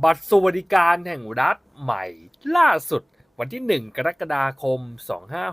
บัตรสวัสดิการแห่งรัฐใหม่ล่าสุด วันที่ 1 กรกฎาคม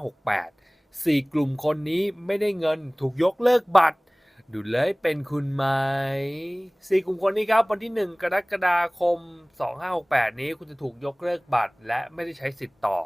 2568 4 กลุ่มคนนี้ไม่ได้เงินถูกยกเลิกบัตร ดูเลยเป็นคุณไหม 4 กลุ่มคนนี้ครับ วันที่ 1 กรกฎาคม 2568 นี้คุณจะถูกยกเลิกบัตร และไม่ได้ใช้สิทธิ์ต่อ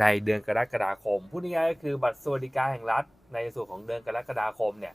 ในเดือนกรกฎาคม พูดง่ายๆก็คือบัตรสวัสดิการแห่งรัฐ ในส่วนของเดือนกรกฎาคมเนี่ย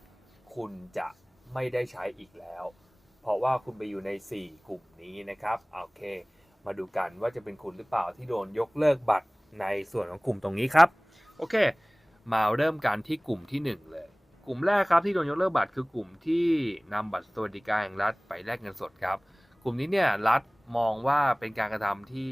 คุณจะไม่ได้ใช้อีกแล้ว เพราะว่าคุณไปอยู่ใน 4 กลุ่มนี้นะครับโอเค มาดูกันว่าจะเป็นคุณหรือเปล่าที่โดนยกเลิกบัตรในส่วนของกลุ่มตรงนี้ครับโอเค มาเริ่มกันที่กลุ่มที่ 1 เลย กลุ่มแรกครับที่โดนยกเลิกบัตรคือกลุ่มที่นำบัตรสวัสดิการแห่งรัฐไปแลกเงินสดครับ กลุ่มนี้เนี่ยรัฐมองว่าเป็นการกระทำที่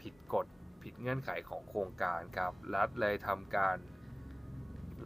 ผิดกฎผิดเงื่อนไขของโครงการครับ รัฐเลยทำการ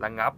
ระงับ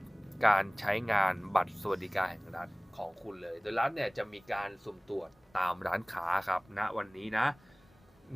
การใช้งานบัตรสวัสดิการแห่งรัฐ ของคุณเลย โดยรัฐเนี่ยจะมีการสุ่มตรวจตามร้านค้าครับณวันนี้นะ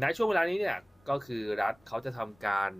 ณช่วงเวลานี้เนี่ยก็คือรัฐเขาจะทำการ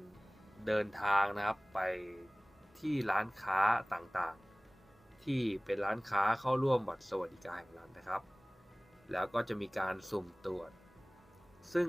เดินทางนะครับไปที่ร้านค้าต่างๆ ที่เป็นร้านค้าเข้าร่วมบัตรสวัสดิการแห่งรัฐนะครับ แล้วก็จะมีการสุ่มตรวจ ซึ่ง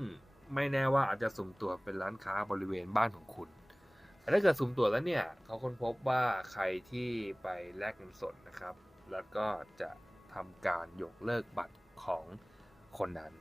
ไม่แน่ว่าอาจจะสุ่มตรวจเป็นร้านค้าบริเวณบ้านของคุณแต่ถ้าเกิดสุ่มตรวจแล้วเนี่ยเขาค้นพบว่าใครที่ไปแลกเงินสดนะครับ แล้วก็จะทำการยกเลิกบัตรของคนนั้น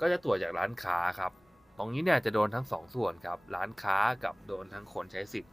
ก็จะตรวจจากร้านค้าครับ ตรงนี้เนี่ยจะโดนทั้งสองส่วนครับ ร้านค้ากับโดนทั้งคนใช้สิทธิ์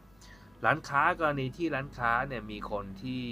ร้านค้ากรณีที่ร้านค้าเนี่ยมีคนที่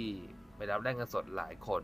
ไปรับแลกเงินสดหลายคน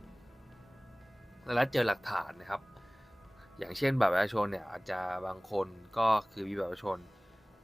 แล้วเจอหลักฐานนะครับ อย่างเช่นบัตรประชาชนเนี่ยอาจจะบางคนก็คือมีบัตรประชาชน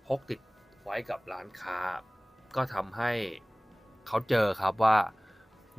พกติดไว้กับร้านค้า ก็ทำให้เขาเจอครับว่า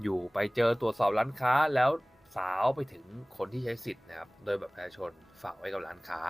อยู่ไปเจอตรวจสอบร้านค้าแล้วสาวไปถึงคนที่ใช้สิทธิ์นะครับ โดยแบัตรประชาชนฝากไว้กับร้านค้า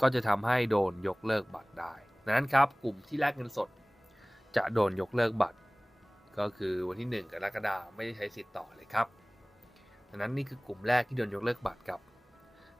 ก็จะทำให้โดนยกเลิกบัตรได้ดังนั้นครับ กลุ่มที่แลกเงินสด จะโดนยกเลิกบัตร ก็คือวันที่ 1กรกฎาคมไม่ได้ใช้สิทธิ์ต่อเลยครับดังนั้นนี่คือกลุ่มแรกที่โดนยกเลิกบัตรครับ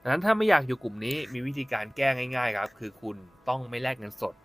ดังนั้นถ้าไม่อยากอยู่กลุ่มนี้มีวิธีการแก้ง่าย ๆ ครับ คือคุณต้องไม่แลกเงินสด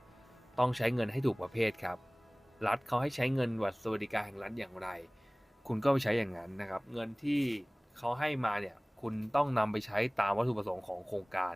ต้องใช้เงินให้ถูกประเภทครับ รัฐเขาให้ใช้เงินบัตสวัสดิการแห่งรัฐอย่างไร คุณก็ไปใช้อย่างนั้นนะครับ เงินที่เขาให้มาเนี่ย คุณต้องนำไปใช้ตามวัตถุประสงค์ของโครงการ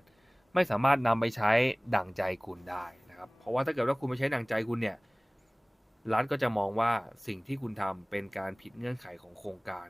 ไม่สามารถนำไปใช้ดั่งใจคุณได้นะครับ เพราะว่าถ้าเกิดว่าคุณไปใช้ดั่งใจคุณเนี่ยรัฐก็จะมองว่าสิ่งที่คุณทำเป็นการผิดเงื่อนไขของโครงการ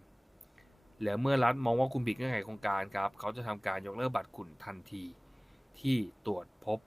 แล้วเมื่อรัฐมองว่าคุณผิดเงื่อนไขโครงการครับ เขาจะทำการยกเลิกบัตรคุณทันทีที่ตรวจพบ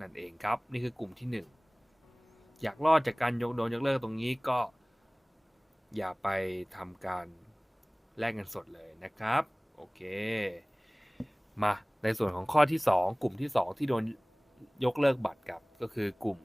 นั่นเองครับ นี่คือกลุ่มที่หนึ่งอยากรอดจากการยกโดนยกเลิกตรงนี้ก็ อย่าไปทำการแลกเงินสดเลยนะครับ โอเค มาในส่วนของข้อที่ 2 กลุ่มที่ 2 ที่โดนยกเลิกบัตรครับ ก็คือกลุ่ม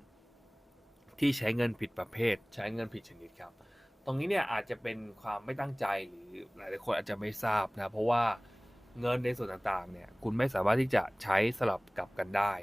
ที่ใช้เงินผิดประเภท ใช้เงินผิดชนิดครับ ตรงนี้เนี่ยอาจจะเป็นความไม่ตั้งใจหรือหลายๆคนอาจจะไม่ทราบนะ เพราะว่าเงินในส่วนต่างๆเนี่ยคุณไม่สามารถที่จะใช้สลับกลับกันได้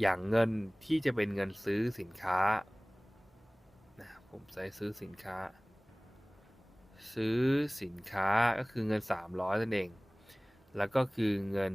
อย่างเงินที่จะเป็นเงินซื้อสินค้านะผมใช้ซื้อสินค้า ซื้อสินค้าก็คือเงิน 300นั่นเอง แล้วก็คือเงิน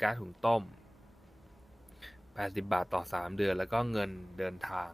ก๊าซถุงต้ม 80 บาทต่อ 3 เดือน แล้วก็เงินเดินทาง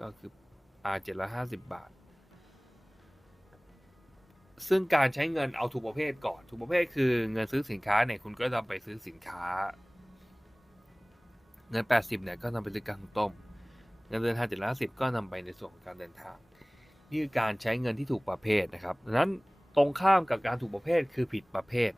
ก็คือ R 750บาท ซึ่งการใช้เงินเอาถูกประเภทก่อนถูกประเภทคือเงินซื้อสินค้าเนี่ยคุณก็นำไปซื้อสินค้า เงิน 80เนี่ยก็นำไปซื้อก๊าซหุงต้ม เงินเดือนทาง750ก็นำไปในส่วนของการเดินทาง นี่คือการใช้เงินที่ถูกประเภทนะครับดังนั้นตรงข้ามกับการถูกประเภทคือผิดประเภท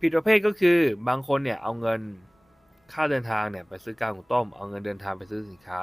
ผิดประเภทก็คือบางคนเนี่ยเอาเงินค่าเดินทางเนี่ยไปซื้อกาซหุงต้ม เอาเงินเดินทางไปซื้อสินค้า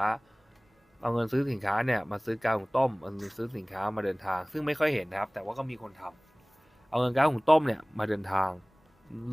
เอาเงินซื้อสินค้าเนี่ยมาซื้อกาซหุงต้มเอาเงินซื้อสินค้ามาเดินทาง ซึ่งไม่ค่อยเห็นนะครับ แต่ว่าก็มีคนทำเอาเงินกาซหุงต้มเนี่ยมาเดินทาง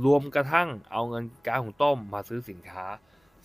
รวมกระทั่งเอาเงินกาซหุงต้มมาซื้อสินค้า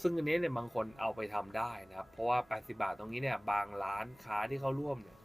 ซึ่งอันนี้เนี่ยบางคนเอาไปทำได้นะครับ เพราะว่า 80 บาทตรงนี้เนี่ยบางร้านค้าที่เขาร่วมเนี่ย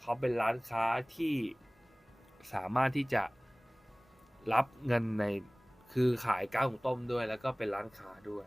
เขาเป็นร้านค้าที่สามารถที่จะรับเงินในคือขายก๊าซหุงต้มด้วย แล้วก็เป็นร้านค้าด้วย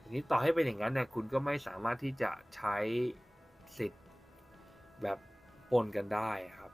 ทีนี้ต่อให้เป็นอย่างนั้นเนี่ยคุณก็ไม่สามารถที่จะใช้สิทธิ์แบบปนกันได้ครับ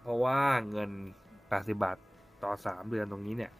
เพราะว่าเงิน 80 บาทต่อ 3 เดือนตรงนี้เนี่ย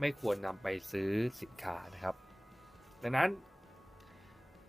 ไม่ควรนำไปซื้อสินค้านะครับ ดังนั้น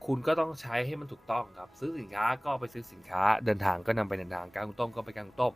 คุณก็ต้องใช้ให้มันถูกต้องครับ ซื้อสินค้าก็ไปซื้อสินค้า เดินทางก็นำไปเดินทางการหุต้มก็ไปการหุต้ม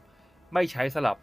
ไม่ใช้สลับ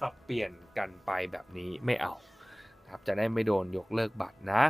สับเปลี่ยนกันไปแบบนี้ไม่เอาครับจะได้ไม่โดนยกเลิกบัตรนะ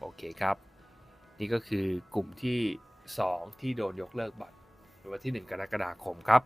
โอเคครับ นี่ก็คือกลุ่มที่ 2 ที่โดนยกเลิกบัตรในวันที่ 1 กรกฎาคมครับ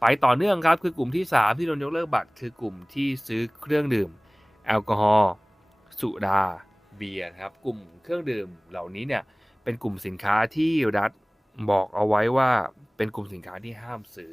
ไปต่อเนื่องครับคือกลุ่มที่ 3 ที่โดนยกเลิกบัตร คือกลุ่มที่ซื้อเครื่องดื่ม แอลกอฮอล์สุรา เบียร์นะครับ กลุ่มเครื่องดื่มเหล่านี้เนี่ยเป็นกลุ่มสินค้าที่รัฐบอกเอาไว้ว่าเป็นกลุ่มสินค้าที่ห้ามซื้อ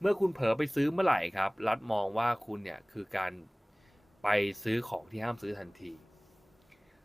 เมื่อคุณเผลอไปซื้อเมื่อไหร่ครับ รัฐมองว่าคุณเนี่ยคือการไปซื้อของที่ห้ามซื้อทันที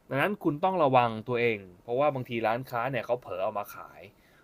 ดังนั้นคุณต้องระวังตัวเอง เพราะว่าบางทีร้านค้าเนี่ยเขาเผลอเอามาขาย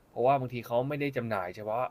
เพราะว่าบางทีเขาไม่ได้จำหน่าย เฉพาะ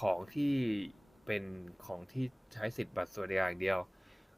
ของที่เป็นของที่ใช้สิทธิ์บัตรสวัสดิการอย่างเดียว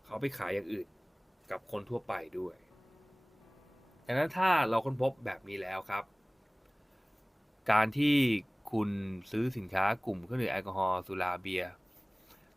เขาไปขายอย่างอื่นกับคนทั่วไปด้วย ดังนั้นถ้าเราค้นพบแบบนี้แล้วครับ การที่คุณซื้อสินค้ากลุ่มเครื่องดื่มแอลกอฮอล์สุราเบียร์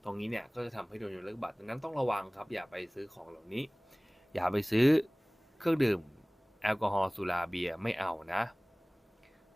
ตรงนี้เนี่ยก็จะทำให้โดนยกเลิกบัตรดังนั้นต้องระวังครับ อย่าไปซื้อของเหล่านี้ อย่าไปซื้อเครื่องดื่มแอลกอฮอล์สุราเบียร์ไม่เอานะ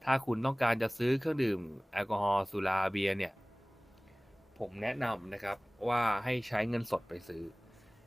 ถ้าคุณต้องการจะซื้อเครื่องดื่มแอลกอฮอล์สุราเบียร์เนี่ย ผมแนะนำนะครับว่าให้ใช้เงินสดไปซื้อ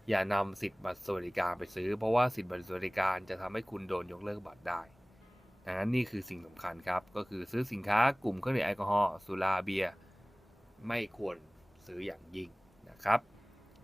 อย่านำสิทธิ์บัตรสวัสดิการไปซื้อ เพราะว่าสิทธิ์บัตรสวัสดิการจะทำให้คุณโดนยกเลิกบัตรได้ดังนั้นนี่คือสิ่งสำคัญครับ ก็คือซื้อสินค้ากลุ่มเครื่องดื่มแอลกอฮอล์สุราเบียร์ไม่ควรซื้ออย่างยิ่งนะครับ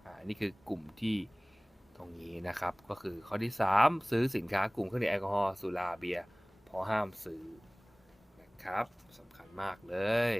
อ่านี่คือกลุ่มที่ตรงนี้นะครับ ก็คือข้อที่ 3 ซื้อสินค้ากลุ่มเครื่องดื่มแอลกอฮอล์สุราเบียร์พราะห้ามซื้อนะครับสำคัญมากเลย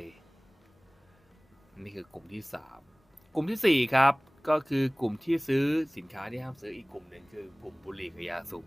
นี่คือกลุ่มที่ 3 กลุ่มทีสี่4 ครับ ก็คือกลุ่มที่ซื้อสินค้าที่ห้ามซื้ออีกกลุ่มหนึ่งคือกลุ่มบุหรี่กับยาสูบ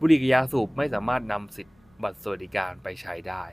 บุหรี่กับยาสูบไม่สามารถนำสิทธิ์บัตรสวัสดิการไปใช้ได้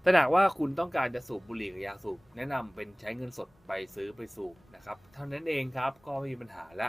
แต่หากว่าคุณต้องการจะสูบบุหรี่กับยาสูบแนะนำเป็นใช้เงินสดไปซื้อไปสูบนะครับเท่านั้นเองครับก็ไม่มีปัญหาละ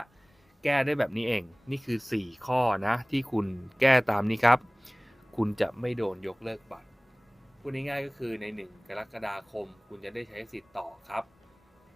แก้ได้แบบนี้เอง นี่คือ 4 ข้อนะที่คุณแก้ตามนี้ครับ คุณจะไม่โดนยกเลิกบัตรพูดง่ายๆก็คือใน 1 กรกฎาคม คุณจะได้ใช้สิทธิ์ต่อครับ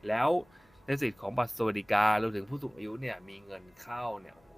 แล้ว ในสิทธิ์ของบัตรสวัสดิการรวมถึงผู้สูงอายุเนี่ยมีเงินเข้าเนี่ยโอ้โห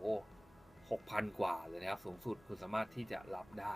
หกพันกว่าเลยนะครับ สูงสุดคุณสามารถที่จะรับได้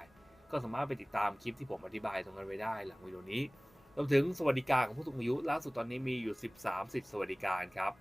ก็สามารถไปติดตามคลิปที่ผมอธิบายตรงนั้นไว้ได้หลังวิดีโอนี้รวมถึงสวัสดิการของผู้สูงอายุล่าสุดตอนนี้มีอยู่ 13สิทธิสวัสดิการครับ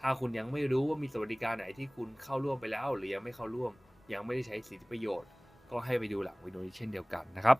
ถ้าคุณยังไม่รู้ว่ามีสวัสดิการไหนที่คุณเข้าร่วมไปแล้ว หรือยังไม่เข้าร่วม ยังไม่ได้ใช้สิทธิประโยชน์ ก็ให้ไปดูหลังวิดีโอนี้เช่นเดียวกันนะครับ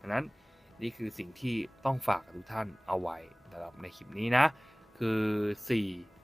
ดังนั้นนี่คือสิ่งที่ต้องฝากกับทุกท่านเอาไว้สำหรับในคลิปนี้นะ คือ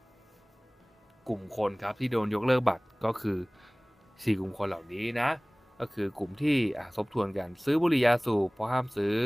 4กลุ่มคนครับที่โดนยกเลิกบัตรก็คือ4กลุ่มคนเหล่านี้นะ ก็คือกลุ่มที่อะทบทวนกันซื้อบุหรี่ยาสูบเพราะห้ามซื้อ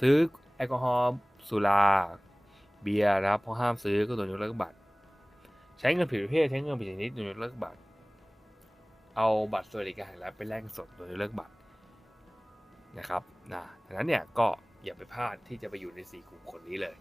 ซื้อแอลกอฮอล์สุราเบียร์นะครับเพราะห้ามซื้อก็โดนยกเลิกบัตร ใช้เงินผิดประเภทใช้เงินผิดชนิดโดนยกเลิกบัตร เอาบัตรสวัสดิการแห่งรัฐไปแลกเงินสดโดนยกเลิกบัตรนะครับนะดังนั้นเนี่ยก็อย่าไปพลาดที่จะไปอยู่ใน4กลุ่มคนนี้เลย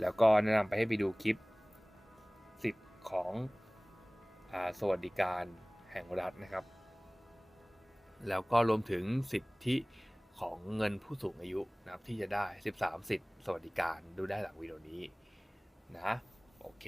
แล้วก็แนะนำไปให้ไปดูคลิปสิทธิ์ของอสวัสดิการแห่งรัฐนะครับ แล้วก็รวมถึงสิทธิของเงินผู้สูงอายุนะครับที่จะได้ 13 สิทธิสวัสดิการดูได้หลังวิดีโอนี้นะโอเค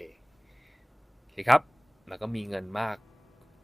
โอเคครับ แล้วก็มีเงินมาก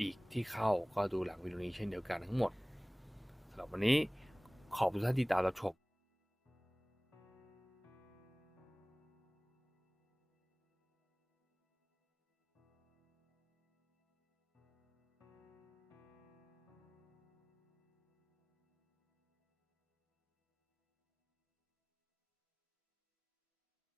อีกที่เข้าก็ดูหลังวิดีโอนี้เช่นเดียวกันทั้งหมดสำหรับวันนี้ขอบคุณท่านที่ตามรับชม